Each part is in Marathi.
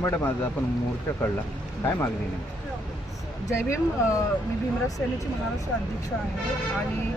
मॅडम आज आपण मोर्चा काढला. काय मागणी नाही जय भीम मी भीमराज सेनेची महाराष्ट्र अध्यक्ष आहे आणि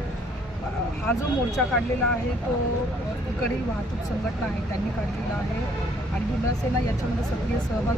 हा जो मोर्चा काढलेला आहे तो इकडील वाहतूक संघटना आहे त्यांनी काढलेला आहे आणि भीमराज सेना याच्यामध्ये सक्रिय सहभाग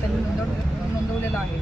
त्यांनी नोंदव नोंदवलेला आहे.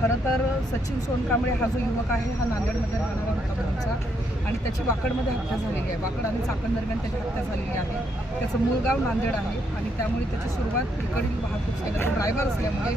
खरं तर सचिन सोनकांबळे हा जो युवक आहे हा नांदेडमध्ये राहणारा होता मूळचा आणि त्याची वाकडमध्ये हत्या झालेली आहे. वाकड आणि चाकण दरम्यान त्याची हत्या झालेली आहे. त्याचं मूळ गाव नांदेड आहे आणि त्यामुळे त्याची सुरुवात इकडील वाहतूक सेनेचा ड्रायव्हर असल्यामुळे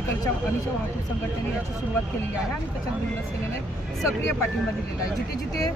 इकडच्या अनिच्या वाहतूक संघटनेने याची सुरुवात केलेली आहे आणि त्याच्या भीमराज सेनेने सक्रिय पाठिंबा दिलेला आहे. जिथे जिथे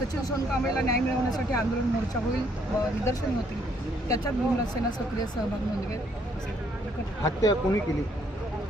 सचिन सोनकांबळेला न्याय मिळवण्यासाठी आंदोलन मोर्चा होईल निदर्शने होतील त्याच्यात भीमराज सेना सक्रिय सहभाग नोंदवेल. हत्या कोणी केली?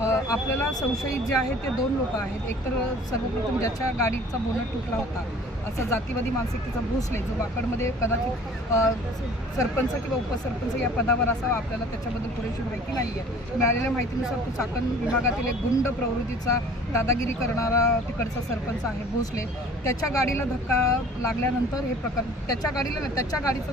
आपल्याला संशयित जे आहेत ते दोन लोक आहेत. एकतर सर्वप्रथम ज्याच्या गाडीचा बोनट तुटला होता असा जातीवादी मानसिकतेचा भोसले जो वाकडमध्ये कदाचित सरपंच किंवा उपसरपंच या पदावर असावा आपल्याला त्याच्याबद्दल पुरेशी माहिती नाही आहे मिळालेल्या माहितीनुसार तो चाकण विभागातील एक गुंड प्रवृत्तीचा दादागिरी करणारा तिकडचा सरपंच आहे भोसले. त्याच्या गाडीला धक्का लागल्यानंतर हे प्रकरण त्याच्या गाडीला नाही, त्याच्या गाडीचा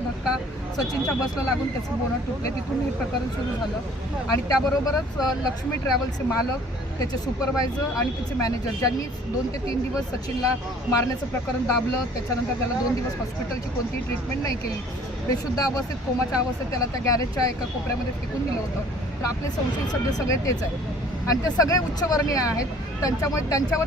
धक्का सचिनच्या बसला लागून त्याचं बोनट तुटले. तिथून हे प्रकरण सुरू झालं. आणि त्याबरोबरच लक्ष्मी ट्रॅव्हल्स ट्रॅव्हल्सचे मालक त्याचे सुपरवायझर आणि त्याचे मॅनेजर ज्यांनी दोन ते तीन दिवस सचिनला मारण्याचं प्रकरण दाबलं त्याच्यानंतर त्याला दोन दिवस हॉस्पिटलची कोणतीही ट्रीटमेंट नाही केली. बेशुद्ध अवस्थेत कोमाच्या अवस्थेत त्याला त्या गॅरेजच्या एका कोपऱ्यामध्ये फेकून दिलं होतं. तर आपले संशयित सगळे सगळे तेच आहेत. आणि ते सगळे उच्चवर्णीय आहेत. त्यांच्यामुळे त्यांच्यावर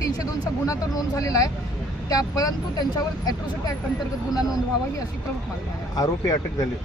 तीनशे दोनचा गुन्हा तर नोंद झालेला आहे. त्या परंतु त्यांच्यावर ॲट्रोसिटी ॲक्ट अंतर्गत गुन्हा नोंद व्हावा ही अशी प्रमुख मागणी आहे. आरोपी अटक झाले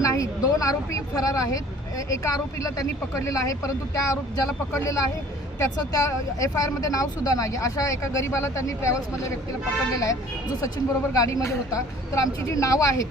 नाही. दोन आरोपी फरार आहेत. एका आरोपीला त्यांनी पकडलेलं आहे परंतु त्या आरोप ज्याला पकडलेलं आहे त्याचं त्या एफ आय आरमध्ये नावसुद्धा नाही आहे अशा एका गरीबाला त्यांनी ट्रॅव्हल्समधल्या व्यक्तीला पकडलेला आहे जो सचिनबरोबर गाडीमध्ये होता. तर आमची जी नावं आहेत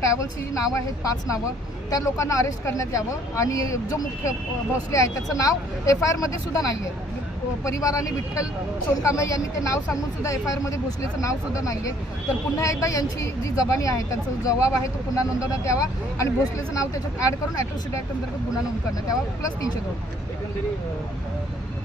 ट्रॅव्हल्सची जी नावं आहेत पाच नावं त्या लोकांना अरेस्ट करण्यात यावं आणि जो मुख्य भोसले आहे त्याचं नाव एफ आय आरमध्ये सुद्धा नाही आहे परिवाराने विठ्ठल सोनकांबळे यांनी ते नाव सांगून सुद्धा एफ आय आरमध्ये भोसलेचं नाव सुद्धा नाही आहे तर पुन्हा एकदा यांची जी जबानी आहे त्यांचा जबाब आहे तो पुन्हा नोंदवण्यात यावा आणि भोसलेचं नाव त्याच्यात ॲड करून ॲट्रॉसिटी ॲक्ट अंतर्गत गुन्हा नोंद करण्यात यावा प्लस तीनशे दोन.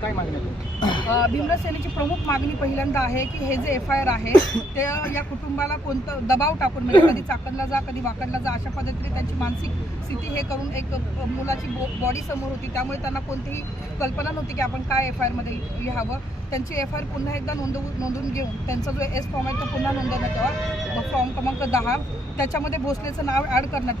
काय मागणी भीमराव भीमराज सेनेची प्रमुख मागणी पहिल्यांदा आहे की हे जे एफ आय आर आहे ते या कुटुंबाला कोणतं दबाव टाकून म्हणजे कधी चाकणला जा कधी वाकडला जा अशा पद्धतीने त्यांची मानसिक स्थिती हे करून एक मुलाची बॉडी समोर होती. त्यामुळे त्यांना कोणतीही कल्पना नव्हती की आपण काय एफ आय आरमध्ये लिहावं. त्यांची एफ आय आर पुन्हा एकदा नोंदवू नोंदवून घेऊन त्यांचा जो एस फॉर्म आहे तो पुन्हा नोंदवण्यात यावा फॉर्म क्रमांक दहा त्याच्यामध्ये भोसलेचं नाव ॲड करण्यात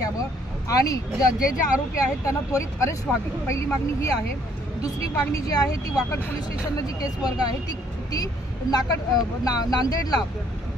यावं. आणि जे जे आरोपी आहेत त्यांना त्वरित अरेस्ट व्हावी. पहिली मागणी ही आहे. दुसरी मागणी जी आहे ती वाकड पोलीस स्टेशनला जी केस वर्ग आहे ती ती नाकड ना नांदेडला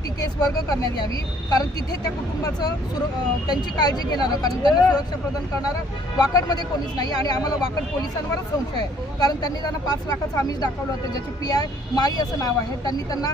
ती केस वर्ग करण्यात यावी. कारण तिथे त्या कुटुंबाचं सुर त्यांची काळजी घेणारं कारण त्यांना सुरक्षा प्रदान करणारं वाकडमध्ये कोणीच नाही आणि आम्हाला वाकड पोलिसांवरच संशय आहे. कारण त्यांनी त्यांना पाच लाखाचं आमिष दाखवलं होतं ज्याचे पी आय माई असं नाव आहे. त्यांनी त्यांना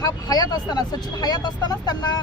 हा हयात असताना सचिन हयात असतानाच त्यांना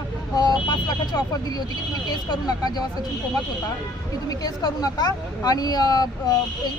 पाच लाखाची ऑफर दिली होती की तुम्ही केस करू नका. जेव्हा सचिन कोमात होता की तुम्ही केस करू नका आणि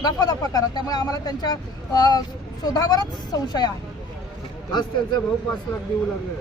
दफा एक करा. त्यामुळे आम्हाला त्यांच्या शोधावरच संशय आहे. आज त्यांचा भाऊ पाच लाख देऊ लागले.